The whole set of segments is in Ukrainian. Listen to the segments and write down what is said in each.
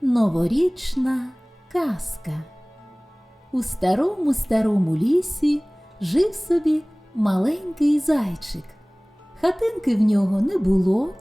Новорічна казка. У старому старому лісі жив собі маленький зайчик. Хатинки в нього не було,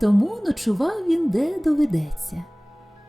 тому ночував він де доведеться.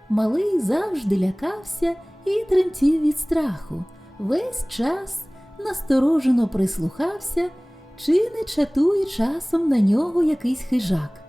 Малий завжди лякався і тремтів від страху. Весь час насторожено прислухався, чи не чатує часом на нього якийсь хижак.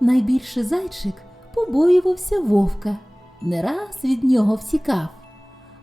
Найбільше зайчик побоювався вовка, не раз від нього втікав.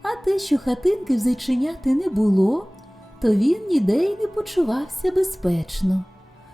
А те, що хатинки в не було, то він ніде й не почувався безпечно.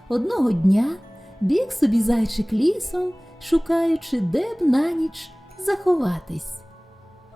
Одного дня біг собі зайчик лісом, шукаючи, де б на ніч заховатись.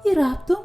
І раптом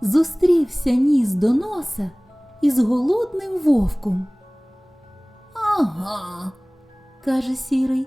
зустрівся ніс до носа із голодним вовком. Ага, каже сірий.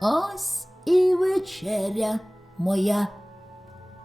ось і вечеря моя.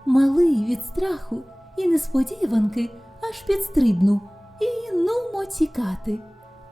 Малий від страху і несподіванки аж підстрибнув і нумо тікати,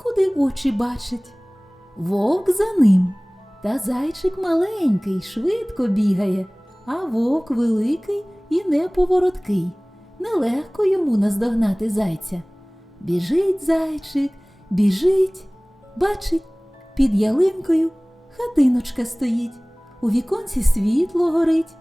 куди очі бачать. Вовк за ним, та зайчик маленький, швидко бігає, а вовк великий і неповороткий. Нелегко йому наздогнати зайця. Біжить зайчик, біжить, бачить, під ялинкою хатиночка стоїть, у віконці світло горить.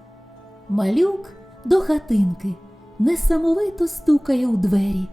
Малюк до хатинки несамовито стукає у двері,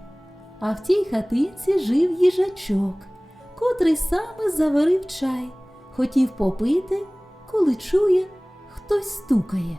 а в тій хатинці жив їжачок, котрий саме заварив чай, хотів попити, коли чує, хтось стукає.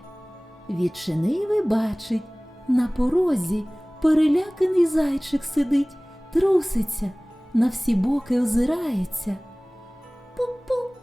Відчинив і бачить, на порозі переляканий зайчик сидить, труситься, на всі боки озирається.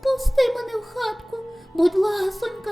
Пусти мене в хатку, будь ласонька,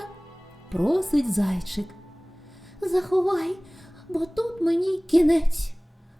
Просить зайчик. Заховай, бо тут мені кінець.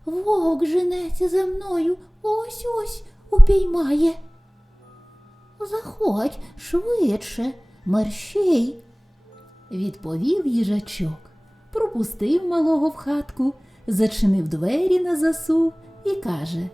Вовк женеться за мною, ось ось упіймає. Заходь швидше, мерщій. Відповів їжачок, пропустив малого в хатку, зачинив двері на засув і каже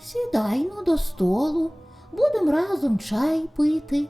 Сідай ну до столу, будем разом чай пити.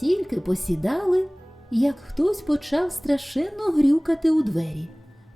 Тільки посідали, як хтось почав страшенно грюкати у двері.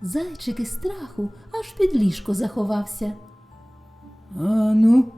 Зайчик із страху аж під ліжко заховався. Ану,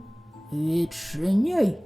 відчиняй.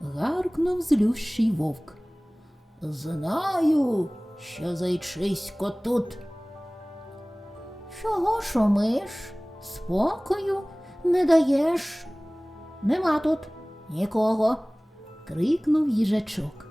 Гаркнув злющий вовк. Знаю, що зайчисько тут. Чого шумиш? Спокою не даєш. Нема тут нікого. Крикнув їжачок.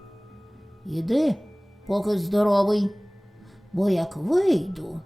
Іди, поки здоровий, бо як вийду,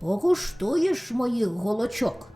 покуштуєш моїх голочок.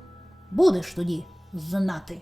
Будеш тоді знати.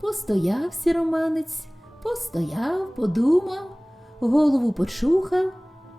Постояв сіроманець, постояв, подумав, голову почухав,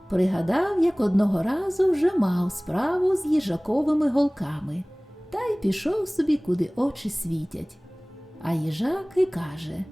пригадав, як одного разу вже мав справу з їжаковими голками, та й пішов собі, куди очі світять. А їжак і каже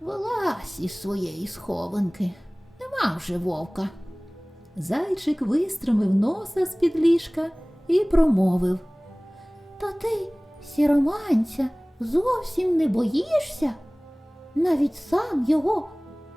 Вилазь із своєї схованки. Нема вже вовка. Зайчик вистромив носа з-під ліжка і промовив. Та ти, сіроманця, зовсім не боїшся? Навіть сам його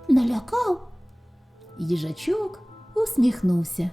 налякав. Їжачок усміхнувся.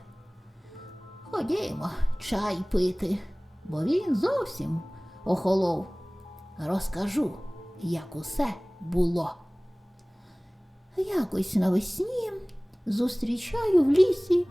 Ходімо чай пити, бо він зовсім охолов. Розкажу, як усе було. Якось навесні зустрічаю в лісі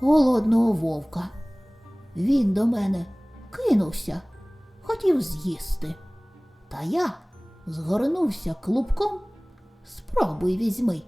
голодного вовка. Він до мене кинувся, хотів з'їсти. Та я згорнувся клубком. Спробуй візьми,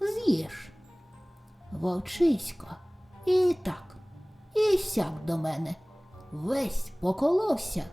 з'їж. Вовчисько і так, і сяк до мене. Весь поколовся,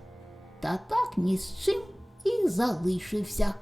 та так ні з чим і залишився.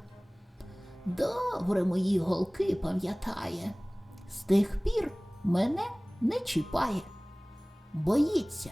Добре мої голки пам'ятає. З тих пір мене не чіпає, боїться.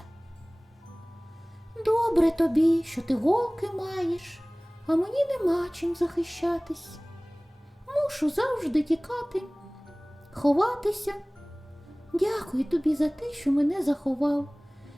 Добре тобі, що ти голки маєш, а мені нема чим захищатись. Мушу завжди тікати, ховатися. Дякую тобі за те, що мене заховав,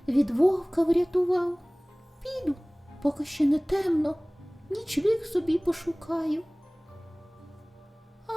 від вовка врятував. Піду, поки ще не темно, нічліг собі пошукаю.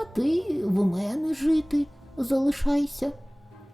А ти в мене жити залишайся,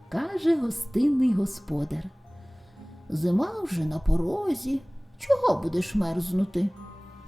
каже гостинний господар. Зима вже на порозі. Чого будеш мерзнути?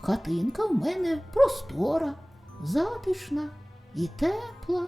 Хатинка в мене простора, затишна і тепла.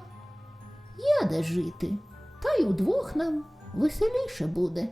Є де жити, та й удвох нам веселіше буде.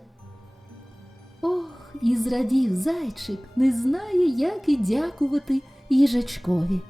Ох, і зрадів зайчик, не знає, як і дякувати їжачкові.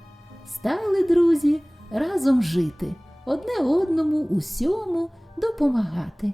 Стали друзі разом жити, одне одному усьому допомагати.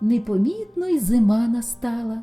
Непомітно й зима настала,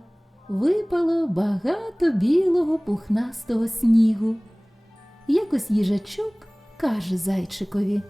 випало багато білого пухнастого снігу. Якось їжачок каже зайчикові.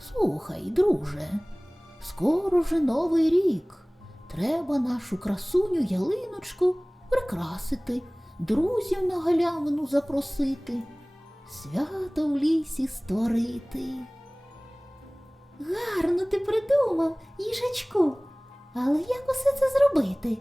Слухай, друже, скоро вже новий рік. Треба нашу красуню ялиночку прикрасити, друзів на галявину запросити, свято в лісі створити. Гарно ти придумав, їжачку. Але як усе це зробити?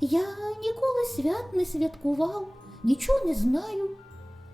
Я ніколи свят не святкував, нічого не знаю,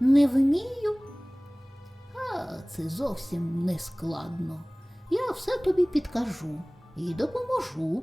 не вмію. А це зовсім не складно. Я все тобі підкажу і допоможу.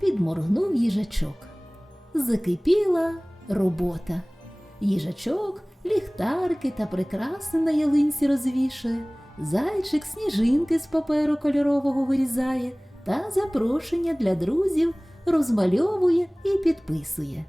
Підморгнув їжачок. Закипіла робота. Їжачок ліхтарки та прикраси на ялинці розвішує, зайчик сніжинки з паперу кольорового вирізає та запрошення для друзів розмальовує і підписує.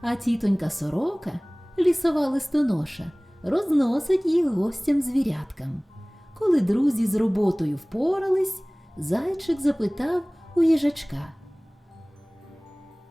А тітонька сорока, лісова листоноша, розносить їх гостям звіряткам. Коли друзі з роботою впорались, зайчик запитав у їжачка.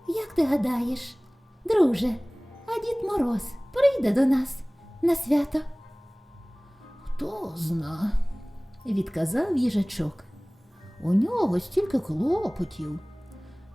Як ти гадаєш, друже, дід Мороз прийде до нас на свято? Хто зна, відказав їжачок. у нього стільки клопотів.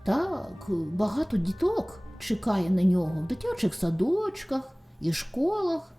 Так, багато діток чекає на нього в дитячих садочках і школах.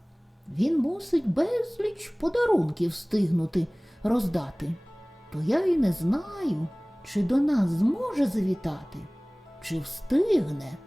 Він мусить безліч подарунків встигнути роздати. То я й не знаю, чи до нас зможе завітати, чи встигне.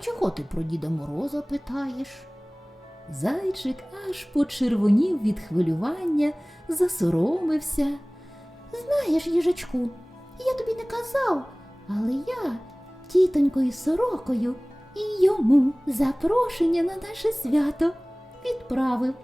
Чого ти про Діда Мороза питаєш? Зайчик аж почервонів від хвилювання, засоромився. Знаєш, їжачку, я тобі не казав, але я тітонькою сорокою і йому запрошення на наше свято відправив.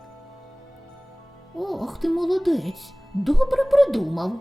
Ох ти молодець, добре придумав.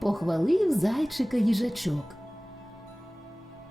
Похвалив зайчика їжачок.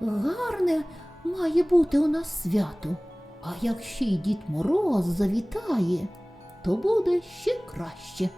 Гарне має бути у нас свято, а як ще й Дід Мороз завітає, то буде ще краще.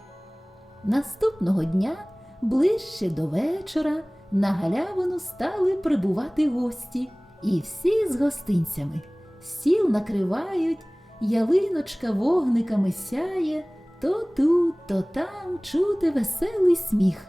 Наступного дня, ближче до вечора, на галявину стали прибувати гості, і всі з гостинцями. Стіл накривають, ялиночка вогниками сяє, то тут, то там чути веселий сміх.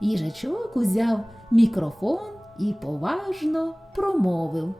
Їжачок узяв мікрофон і поважно промовив.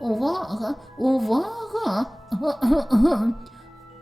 Увага, увага!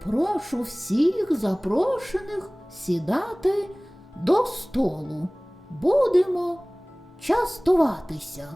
Прошу всіх запрошених сідати до столу. Будемо частуватися.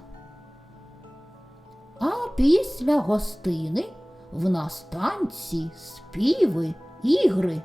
А після гостини в нас танці, співи, ігри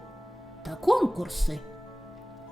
та конкурси.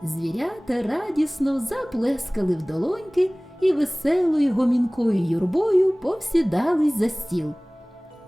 Звірята радісно заплескали в долоньки і веселою гомінкою юрбою повсідались за стіл.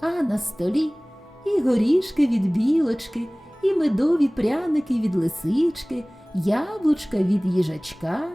А на столі і горішки від білочки, і медові пряники від лисички, яблучка від їжачка,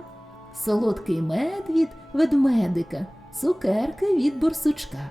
солодкий мед від ведмедика, цукерки від борсучка.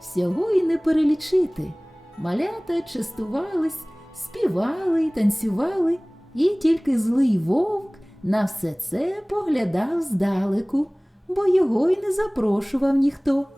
Всього й не перелічити. Малята частувались, співали й танцювали, і тільки злий вовк на все це поглядав здалеку, бо його й не запрошував ніхто.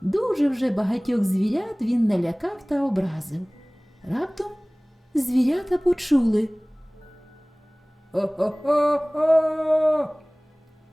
Дуже вже багатьох звірят він налякав та образив. Раптом звірята почули. Ха-ха-ха!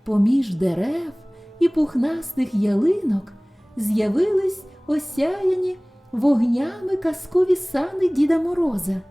Поміж дерев і пухнастих ялинок з'явились осяяні вогнями казкові сани Діда Мороза,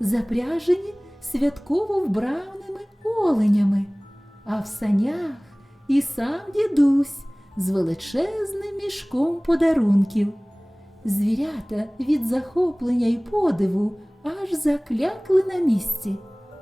запряжені святково вбраними оленями, а в санях і сам дідусь з величезним мішком подарунків. Звірята від захоплення й подиву аж заклякли на місці,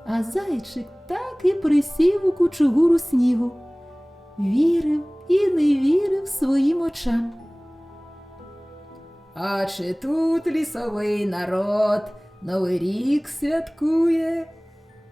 а зайчик так і присів у кучугуру снігу. Вірив і не вірив своїм очам. А чи тут лісовий народ Новий рік святкує?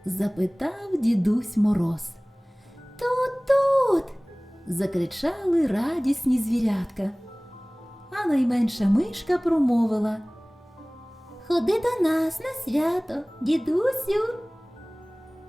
запитав дідусь Мороз. Закричали радісні звірятка. А найменша мишка промовила. Ходи до нас на свято, дідусю.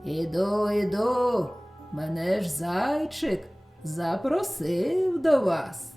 Іду, іду, мене ж зайчик запросив до вас.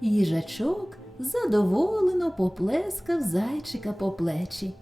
Їжачок задоволено поплескав зайчика по плечі.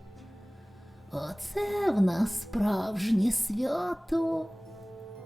Оце в нас справжнє свято.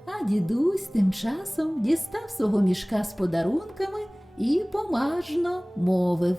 А дідусь тим часом дістав свого мішка з подарунками і помажно мовив.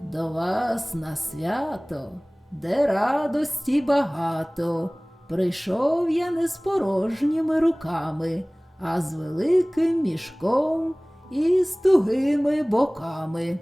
До вас на свято, де радості багато. Прийшов я не з порожніми руками, а з великим мішком і з тугими боками.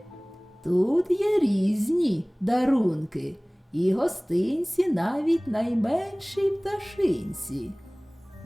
Тут є різні дарунки, і гостинці навіть найменшій пташинці.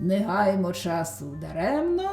Не гаймо часу даремно,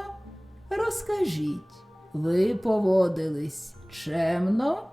розкажіть, ви поводились чемно?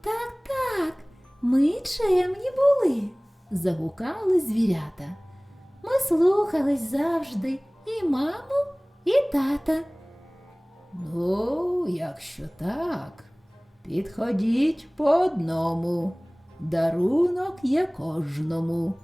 Так, так, ми чемні були, загукали звірята. Ми слухались завжди і маму, і тата. Ну, якщо так, підходіть по одному, дарунок є кожному,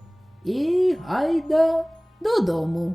і гайда додому,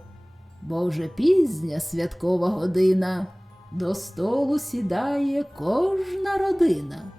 бо вже пізня святкова година, до столу сідає кожна родина.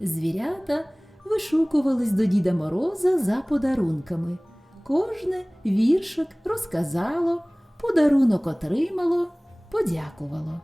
Звірята вишукувались до Діда Мороза за подарунками. Кожне віршик розказало, подарунок отримало, подякувало.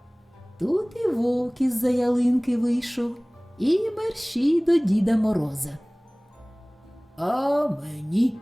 Тут і вовк із-за ялинки вийшов, і мерщій до Діда Мороза. А мені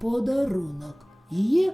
подарунок є.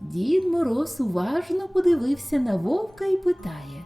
Дід Мороз уважно подивився на вовка і питає.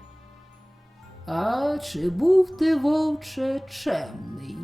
А чи був ти, вовче, чемний?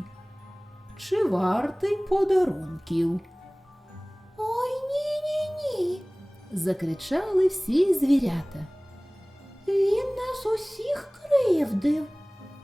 Чи вартий подарунків? Ой ні, ні, ні. закричали всі звірята. Він нас усіх кривдив,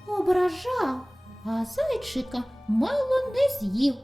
ображав, а зайчика мало не з'їв.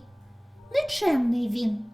Нечемний він.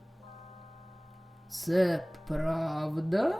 Це правда?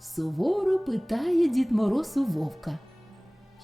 суворо питає дід Мороз у вовка.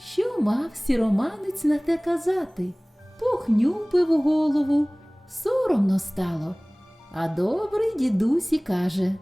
Що мав сіроманець на те казати? Похнюпив голову, соромно стало. А добрий дідусі каже: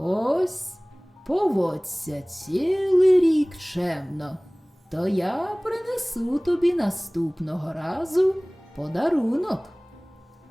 Ось поводься цілий рік чемно, то я принесу тобі наступного разу подарунок.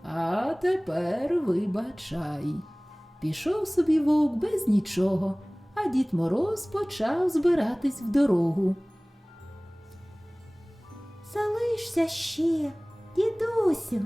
А тепер вибачай. Пішов собі вовк без нічого, а дід Мороз почав збиратись в дорогу. Залишся ще, дідусю.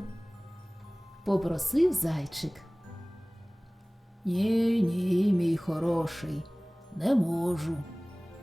Попросив зайчик. Ні, ні, мій хороший, не можу.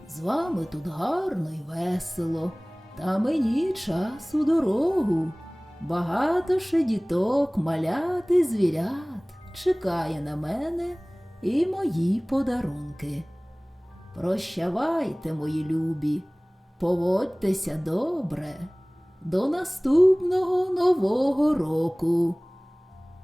З вами тут гарно й весело, та мені час у дорогу. Багато ще діток, маляти, звірят чекає на мене і мої подарунки. Прощавайте, мої любі, поводьтеся добре. До наступного нового року.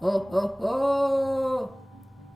О-хо-хо!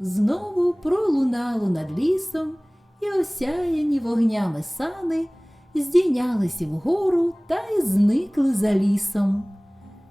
Знову пролунало над лісом, і осяяні вогнями сани здійнялися вгору та й зникли за лісом.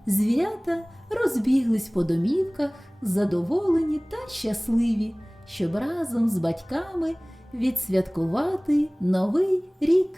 Звірята розбіглись по домівках, задоволені та щасливі, щоб разом з батьками відсвяткувати новий рік.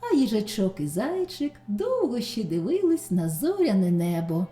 А їжачок і зайчик довго ще дивились на зоряне небо.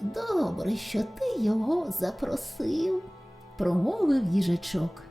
Добре, що ти його запросив. промовив їжачок.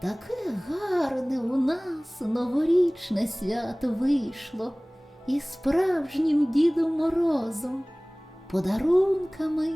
Таке гарне у нас новорічне свято вийшло із справжнім Дідом Морозом, подарунками.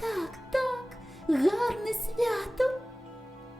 Так, так, гарне свято,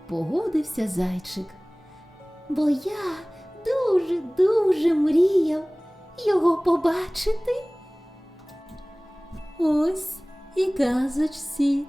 погодився зайчик. Бо я дуже-дуже мріяв його побачити. Ось і казочці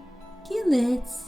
кінець.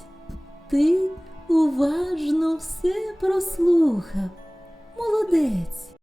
Ти уважно все прослухав. Молодець.